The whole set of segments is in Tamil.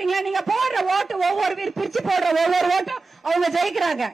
நினைக்கிறீங்களா நீங்க போடுற ஓட்டு ஒவ்வொரு வீர் பிரிச்சு போடுற ஒவ்வொரு ஓட்டும் அவங்க ஜெயிக்கிறாங்க.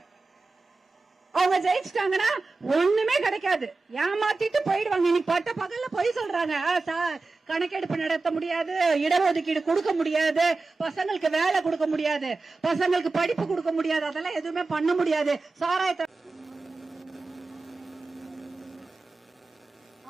அவங்க ஜெயிச்சிட்டாங்கன்னா ஒண்ணுமே கிடைக்காது. ஏமாத்திட்டு போயிடுவாங்க. இன்னைக்கு பட்ட பகல்ல போய் சொல்றாங்க. ஆ, கணக்கெடுப்பு நடத்த முடியாது இடஒதுக்கீடு கொடுக்க முடியாது பசங்களுக்கு வேலை கொடுக்க முடியாது பசங்களுக்கு படிப்பு கொடுக்க முடியாது அதெல்லாம் எதுவுமே பண்ண முடியாது. சாராயத்தை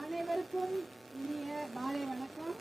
அனைவருக்கும் இனிய மாலை வணக்கம்.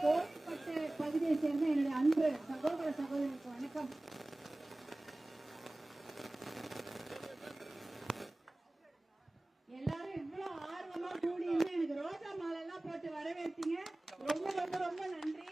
கோட்பட்டு பகுதியை சேர்ந்த என்னுடைய அன்பு சகோதர சகோதரிக்கு வணக்கம். எல்லாரும் இவ்வளவு ஆர்வமா கூடி இருந்து எனக்கு ரோஜா மாலை எல்லாம் போட்டு வரவேற்றீங்க ரொம்ப ரொம்ப ரொம்ப நன்றி.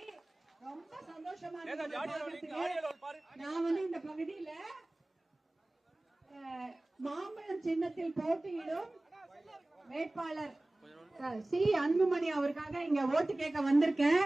ரொம்ப சந்தோஷமா இருக்கு. நான் வந்து இந்த பகுதியில மாம்பழம் சின்னத்தில் போட்டியிடும் வேட்பாளர் சி. அன்புமணி அவருக்காக இங்க ஓட்டு கேட்க வந்திருக்கேன்.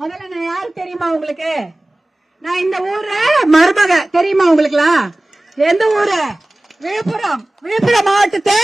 முதல்ல நான் யாரு தெரியுமா உங்களுக்கு? நான் இந்த ஊர்ல மருமக தெரியுமா உங்களுக்குலாம் எந்த ஊரு? விழுப்புரம். விழுப்புரம் மாவட்டத்தை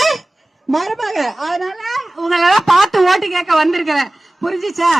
மருமக. அதனால உங்களெல்லாம் பார்த்து ஓட்டு கேட்க வந்திருக்கிறேன். புரிஞ்சுச்சா?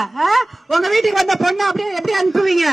உங்க வீட்டுக்கு வந்த பொண்ணு அப்படியே எப்படி அனுப்புவீங்க?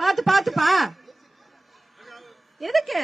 பாத்து பார்த்து பார்த்துப்பா. எதுக்கு?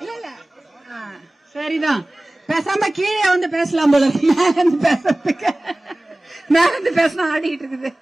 இல்ல இல்ல. சரிதான். பேசாம கீழே வந்து பேசலாம் போல மேல இருந்து பேசுறதுக்கு. மேல இருந்து பேசணும் ஆடிக்கிட்டு இருக்குது.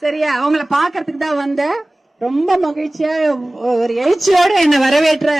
சரியா? அவங்கள பாக்குறதுக்கு தான் வந்தேன். ரொம்ப மகிழ்ச்சியா ஒரு எழுச்சியோட என்னை வரவேற்ற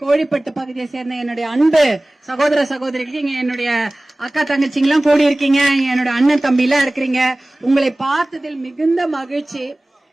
கோழிப்பட்டு பகுதியை சேர்ந்த என்னுடைய அன்பு சகோதர சகோதரிகள் இங்க என்னுடைய அக்கா தங்கச்சிங்கெல்லாம் கூடி இருக்கீங்க என்னுடைய அண்ணன் தம்பி எல்லாம் இருக்கிறீங்க. உங்களை பார்த்ததில் மிகுந்த மகிழ்ச்சி.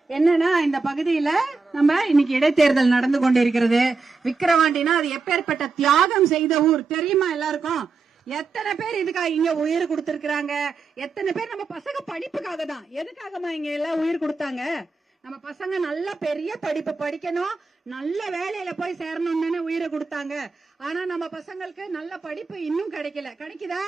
என்னன்னா இந்த பகுதியில நம்ம இன்னைக்கு இடைத்தேர்தல் நடந்து கொண்டிருக்கிறது. விக்கிரவாண்டினா அது எப்பேற்பட்ட தியாகம் செய்த ஊர். தெரியுமா எல்லாருக்கும்? எத்தனை பேர் இதுக்காக இங்க உயிர் கொடுத்திருக்கிறாங்க? எத்தனை பேர் நம்ம பசங்க படிப்புக்காக தான். எதுக்காகமா இங்க எல்லாம் உயிர் கொடுத்தாங்க? நம்ம பசங்க நல்ல பெரிய படிப்பு படிக்கணும். நல்ல வேலையில போய் சேரணும்னு தானே உயிரை கொடுத்தாங்க. ஆனா நம்ம பசங்களுக்கு நல்ல படிப்பு இன்னும் கிடைக்கல. கிடைக்குதா?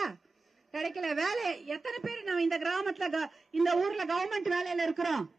கிடைக்கல. வேலை எத்தனை பேர் நம்ம இந்த கிராமத்துல க- இந்த ஊர்ல கவர்மெண்ட் வேலையில இருக்கிறோம்?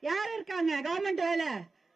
யார் இருக்காங்க? கவர்மெண்ட் வேலை.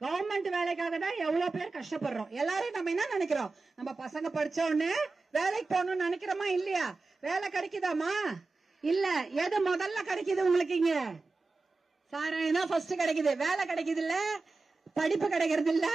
கவர்மெண்ட் வேலைக்காக தான் எவ்வளவு பேர் கஷ்டப்படுறோம். எல்லாரும் நம்ம என்ன நினைக்கிறோம்? நம்ம பசங்க படிச்ச உடனே வேலைக்கு போகணும்னு நினைக்கிறோமா? இல்லையா? வேலை கிடைக்குதாமா இல்ல. எது முதல்ல கிடைக்குது உங்களுக்கு இங்க? சாராயம் தான் ஃபர்ஸ்ட் கிடைக்குது. வேலை கிடைக்குது இல்ல? படிப்பு கிடைக்கிறது இல்ல?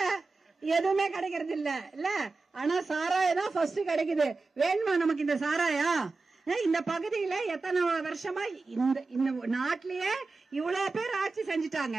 எதுவுமே கிடைக்கிறது இல்ல. இல்ல. ஆனா சாராயம் தான் ஃபர்ஸ்ட் கிடைக்குது. வேணுமா நமக்கு இந்த சாராயம்? இந்த பகுதியில எத்தனை வருஷமா இந்த இந்த நாட்டிலேயே இவ்வளவு பேர் ஆட்சி செஞ்சுட்டாங்க.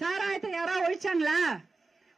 சாராயத்தை யாரா ஒழிச்சாங்களா?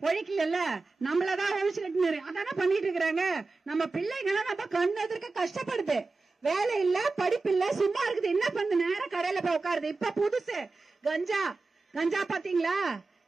ஒழிக்கல நம்மளதான் ஒழிச்சுக்கிட்டு அதானே பண்ணிட்டு இருக்கிறாங்க நம்ம பிள்ளைங்களை நம்ம கண்ணு எதிர்க்க கஷ்டப்படுது. வேலை இல்ல படிப்பு இல்ல சும்மா இருக்குது. என்ன பண்ணு? நேரம் கடையில போய் உட்காருது. இப்ப புதுசு. கஞ்சா. கஞ்சா பாத்தீங்களா?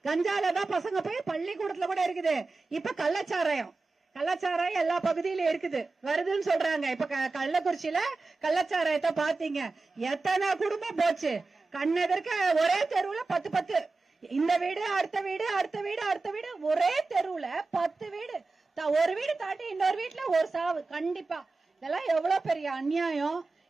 கஞ்சாலதான் பசங்க போய் பள்ளிக்கூடத்துல கூட இருக்குது. இப்ப கள்ளச்சாராயம். கள்ளச்சாராயம் எல்லா பகுதியிலும் இருக்குது. வருதுன்னு சொல்றாங்க. இப்ப க- கள்ளக்குறிச்சியில கள்ளச்சாராயத்தை பாத்தீங்க எத்தனை குடும்பம் போச்சு? கண்ணெதிர்க்க ஒரே தெருவுல பத்து பத்து. இந்த வீடு அடுத்த வீடு அடுத்த வீடு அடுத்த வீடு. ஒரே தெருவுல பத்து வீடு. ஒரு வீடு தாண்டி இன்னொரு வீட்டுல ஒரு சாவு. கண்டிப்பா. இதெல்லாம் எவ்வளவு பெரிய அநியாயம்.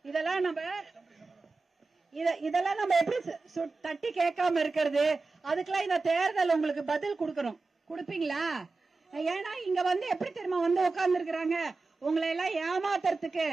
இதெல்லாம் நம்ம இத இதெல்லாம் நம்ம எப்படி தட்டி கேட்காம இருக்கிறது? அதுக்கெல்லாம் இந்த தேர்தல் உங்களுக்கு பதில் கொடுக்கணும். கொடுப்பீங்களா? ஏன்னா இங்க வந்து எப்படி தெரியுமா வந்து உட்கார்ந்து இருக்கிறாங்க உங்களை எல்லாம் ஏமாத்துறதுக்கு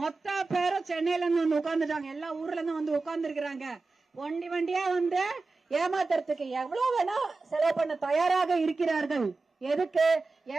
மொத்த பேரும் சென்னையில இருந்து வந்து உட்கார்ந்துட்டாங்க எல்லா ஊர்ல இருந்து வந்து உட்கார்ந்து இருக்கிறாங்க வண்டி வண்டியா வந்து ஏமாத்துறதுக்கு எவ்வளவு வேணா செலவு பண்ண தயாராக இருக்கிறார்கள். எதுக்கு?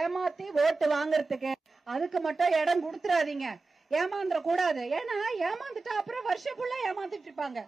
ஏமாத்தி ஓட்டு வாங்குறதுக்கு. அதுக்கு மட்டும் இடம் கொடுத்துடாதீங்க ஏமாந்துட கூடாது ஏன்னா ஏமாந்துட்டா அப்புறம் வருஷம் ஃபுல்லா ஏமாத்திட்டு இருப்பாங்க.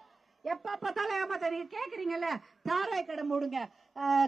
எப்ப பார்த்தாலும் ஏமாத்த நீங்க கேக்குறீங்கல்ல? தாராய் கடை மூடுங்க.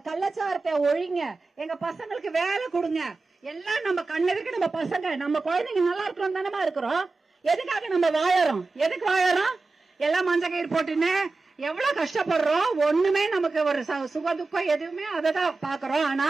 கள்ளச்சாரத்தை ஒழிங்க. எங்க பசங்களுக்கு வேலை கொடுங்க. எல்லாம் நம்ம கண்ணெதுக்கு நம்ம பசங்க. நம்ம குழந்தைங்க நல்லா இருக்கிறோம் தானமா இருக்கிறோம். எதுக்காக நம்ம வாழறோம்? எதுக்கு வாழறோம்? எல்லாம் மஞ்சள் கயிறு போட்டுன்னு எவ்வளவு கஷ்டப்படுறோம்? ஒண்ணுமே நமக்கு ஒரு சுக துக்கம் எதுவுமே அதை தான் பாக்குறோம். ஆனா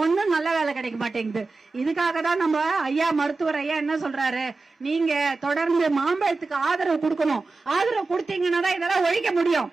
ஒண்ணும் நல்ல வேலை கிடைக்க மாட்டேங்குது. இதுக்காக தான் நம்ம ஐயா மருத்துவர் ஐயா என்ன சொல்றாரு? நீங்க தொடர்ந்து மாம்பழத்துக்கு ஆதரவு கொடுக்கணும். ஆதரவு கொடுத்தீங்கன்னா தான் இதெல்லாம் ஒழிக்க முடியும்.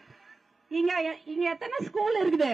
இங்க இங்க எத்தனை ஸ்கூல் இருக்குது?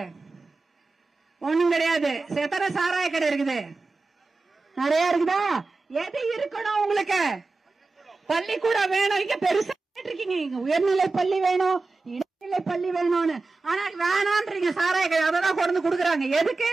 ஒண்ணும் கிடையாது. எத்தனை சாராய கடை இருக்குது? நிறைய இருக்குதா? எது இருக்கணும் உங்களுக்கு? பள்ளிக்கூடம் வேணும். இங்க பெருசா இருக்கீங்க இங்க உயர்நிலை பள்ளி வேணும். மேல்நிலை பள்ளி வேணும்னு. ஆனா வேணான்றீங்க சாராய கடை அதை தான் கொண்டு கொடுக்குறாங்க. எதுக்கு?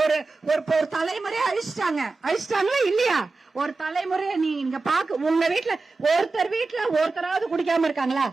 ஒரு ஒரு ஒரு தலைமுறையை அழிச்சிட்டாங்க. அழிச்சிட்டாங்களா இல்லையா? ஒரு தலைமுறையை நீங்க பாக்க உங்க வீட்டுல ஒருத்தர் வீட்டுல ஒருத்தராவது குடிக்காம இருக்காங்களா?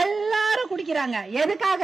எல்லாரும் குடிக்கிறாங்க. எதுக்காக?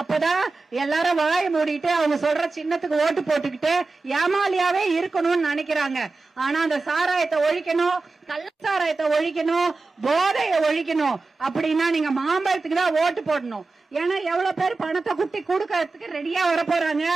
அப்பதான் எல்லாரும் வாய மூடிட்டு அவங்க சொல்ற சின்னத்துக்கு ஓட்டு போட்டுக்கிட்டு ஏமாலியாவே இருக்கணும்னு நினைக்கிறாங்க. ஆனா அந்த சாராயத்தை ஒழிக்கணும் கள்ள சாராயத்தை ஒழிக்கணும் போதையை ஒழிக்கணும். அப்படின்னா நீங்க மாம்பழத்துக்கு தான் ஓட்டு போடணும். ஏன்னா எவ்வளவு பேர் பணத்தை குட்டி கொடுக்கறதுக்கு ரெடியா வர போறாங்க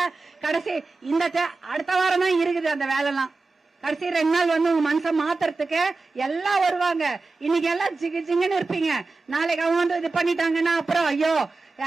கடைசி இந்த அடுத்த வாரம் தான் இருக்குது அந்த வேலைலாம். கடைசி ரெண்டு நாள் வந்து உங்க மனசை மாத்துறதுக்கு எல்லாம் வருவாங்க. இன்னைக்கு எல்லாம் ஜிகு ஜிங்குன்னு இருப்பீங்க. நாளைக்கு அவங்க வந்து இது பண்ணிட்டாங்கன்னா அப்புறம் ஐயோ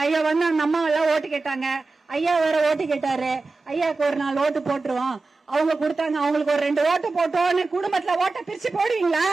ஐயோ வந்து அந்த அம்மா எல்லாம் ஓட்டு கேட்டாங்க. ஐயா வேற ஓட்டு கேட்டாரு. ஐயாவுக்கு ஒரு நாள் ஓட்டு போட்டுருவோம். அவங்க கொடுத்தாங்க அவங்களுக்கு ஒரு ரெண்டு ஓட்டு போட்டோன்னு குடும்பத்துல ஓட்டை பிரிச்சு போடுவீங்களா?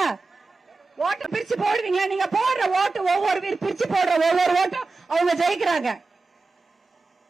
ஓட்டு பிரிச்சு போடுவீங்களா? நீங்க போடுற ஓட்டு ஒவ்வொரு பேர் பிரிச்சு போடுற ஒவ்வொரு ஓட்டும் அவங்க ஜெயிக்கிறாங்க.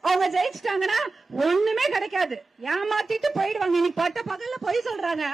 அவங்க ஜெயிச்சிட்டாங்கன்னா ஒண்ணுமே கிடைக்காது. ஏமாத்திட்டு போயிடுவாங்க. இன்னைக்கு பட்ட பகல்ல பொய் சொல்றாங்க.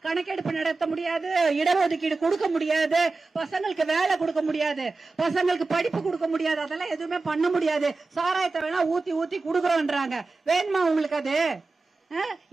கணக்கெடுப்பு நடத்த முடியாது இடஒதுக்கீடு கொடுக்க முடியாது பசங்களுக்கு வேலை கொடுக்க முடியாது பசங்களுக்கு படிப்பு கொடுக்க முடியாது அதெல்லாம் எதுவுமே பண்ண முடியாது. சாராயத்தை வேணா ஊத்தி ஊத்தி கொடுக்குறோன்றாங்க. வேணுமா உங்களுக்கு அது?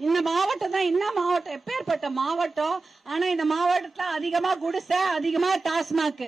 இந்த மாவட்டம் தான் என்ன மாவட்டம்? எப்பேற்பட்ட மாவட்டம்? ஆனா இந்த மாவட்டத்துல அதிகமா குடிசை அதிகமா டாஸ்மாக்.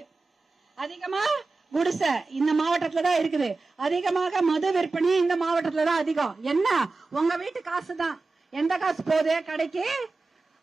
அதிகமா குடிசை இந்த மாவட்டத்துல தான் இருக்குது. அதிகமாக மது விற்பனை இந்த மாவட்டத்துல தான் அதிகம். என்ன? உங்க வீட்டு காசு தான் எந்த காசு போகுது? கடைக்கு?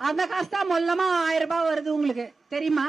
அந்த காசு தான் மொல்லமா ஆயிரம் ரூபாய் வருது உங்களுக்கு. தெரியுமா?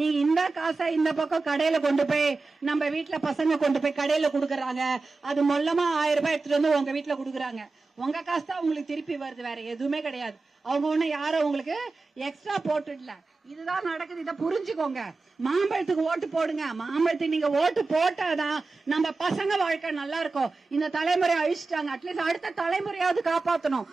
நீ இந்த காசை இந்த பக்கம் கடையில கொண்டு போய் நம்ம வீட்ல பசங்க கொண்டு போய் கடையில குடுக்கறாங்க. அது மொல்லமா ஆயிரம் ரூபாய் எடுத்துட்டு வந்து உங்க வீட்டுல குடுக்கறாங்க. உங்க காசு தான் உங்களுக்கு திருப்பி வருது வேற எதுவுமே கிடையாது. அவங்க ஒண்ணு யாரும் உங்களுக்கு எக்ஸ்ட்ரா போட்டுடல. இதுதான் நடக்குது. இதை புரிஞ்சுக்கோங்க. மாம்பழத்துக்கு ஓட்டு போடுங்க. மாம்பழத்துக்கு நீங்க ஓட்டு போட்டாதான் நம்ம பசங்க வாழ்க்கை நல்லா இருக்கும். இந்த தலைமுறை அழிச்சிட்டாங்க. அட்லீஸ்ட் அடுத்த தலைமுறையாவது காப்பாத்தணும்.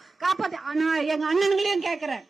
காப்பாத்தி ஆனா எங்க அண்ணனுங்களையும் கேக்குறேன்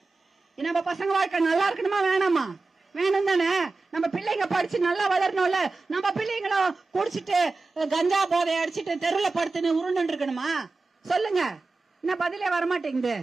நம்ம பசங்க வாழ்க்கை நல்லா இருக்கணுமா? வேணாமா? வேணும் தானே? நம்ம பிள்ளைங்க படிச்சு நல்லா வளரணும்ல. நம்ம பிள்ளைங்களும் குடிச்சிட்டு கஞ்சா போதை அடிச்சிட்டு தெருவில் படுத்துன்னு உருண்டு இருக்கணுமா? சொல்லுங்க. என்ன பதிலே வரமாட்டேங்குது.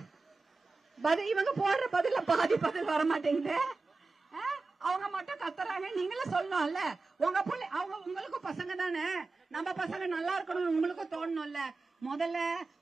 பதில் இவங்க போடுற பதில பாதி பதில் வர மாட்டேங்குது அவங்க மட்டும் கத்துறாங்க. நீங்களும் சொல்லணும்ல. உங்க பிள்ளை அவங்க உங்களுக்கும் பசங்க தானே. நம்ம பசங்க நல்லா இருக்கணும் உங்களுக்கும் தோணணும்ல முதல்ல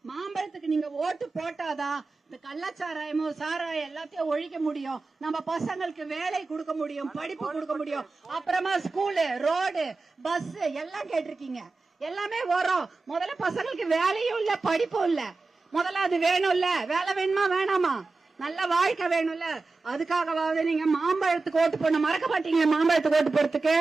மாம்பழத்துக்கு நீங்க ஓட்டு போட்டாதான் இந்த கள்ளச்சாராயமோ சாராயம் எல்லாத்தையும் ஒழிக்க முடியும். நம்ம பசங்களுக்கு வேலை கொடுக்க முடியும் படிப்பு கொடுக்க முடியும். அப்புறமா ஸ்கூலு ரோடு பஸ் எல்லாம் கேட்டிருக்கீங்க. எல்லாமே வரும். முதல்ல பசங்களுக்கு வேலையும் இல்ல படிப்பும் இல்ல. முதல்ல அது வேணும்ல. வேலை வேணுமா வேணாமா? நல்ல வாழ்க்கை வேணும்ல. அதுக்காகவாவது நீங்க மாம்பழத்துக்கு ஓட்டு போட மறக்க மாட்டீங்க மாம்பழத்துக்கு ஓட்டு போறதுக்கு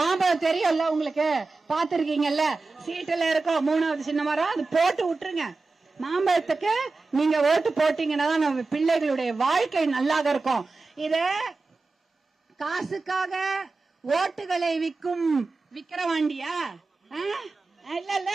மாம்பழம் தெரியும்ல உங்களுக்கு? பாத்திருக்கீங்கல்ல சீட்டுல இருக்கும் மூணாவது சின்ன மரம் அது போட்டு விட்டுருங்க. மாம்பழத்துக்கு நீங்க ஓட்டு போட்டீங்கன்னா தான் நம்ம பிள்ளைகளுடைய வாழ்க்கை நல்லாக இருக்கும். இது காசுக்காக ஓட்டுகளை விற்கும் விக்கிரவாண்டியா இல்ல இல்ல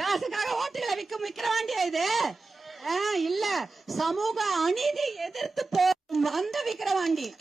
காசுக்காக ஓட்டுகளை விற்கும் விக்கிரவாண்டியா இது? இல்ல. சமூக அநீதி எதிர்த்து போகும் வந்த விக்கிரவாண்டி.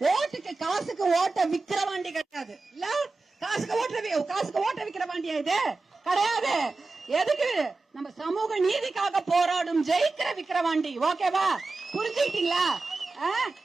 ஓட்டுக்கு காசுக்கு ஓட்ட விக்கிரவாண்டி கிடையாது. இல்ல காசுக்கு ஓட்ட காசுக்கு ஓட்ட விக்கிரவாண்டியா இது? கிடையாது. எதுக்கு? நம்ம சமூக நீதிக்காக போராடும் ஜெயிக்கிற விக்கிரவாண்டி. ஓகேவா புரிஞ்சுக்கிட்டீங்களா?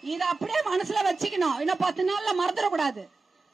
இத அப்படியே மனசுல வச்சுக்கணும். இன்னும் பத்து நாள்ல மறந்துட கூடாது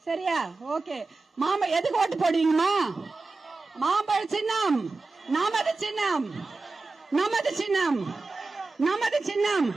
சரியா? ஓகே மாமா எதுக்கு ஓட்டு போடுவீங்கம்மா? மாம்பழ சின்னம். நமது சின்னம் நமது சின்னம் நமது சின்னம்.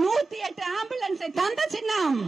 நூத்தி எட்டு ஆம்புலன்ஸை தந்த சின்னம்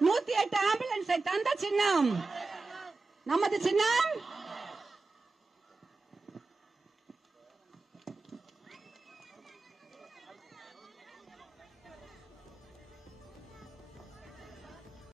நூத்தி எட்டு ஆம்புலன்ஸை தந்த சின்னம். நமது சின்னம்